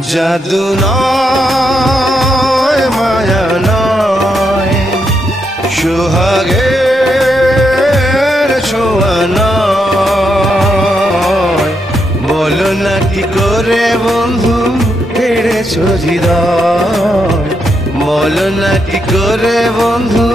জাদু নয়, মায়া নয়, সোহাগের ছোঁয়া নয়। বলো না কি করে বন্ধু হেরেছ হৃদয়? বলো না কি করে বন্ধু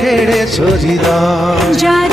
হেরেছ হৃদয়? জাদু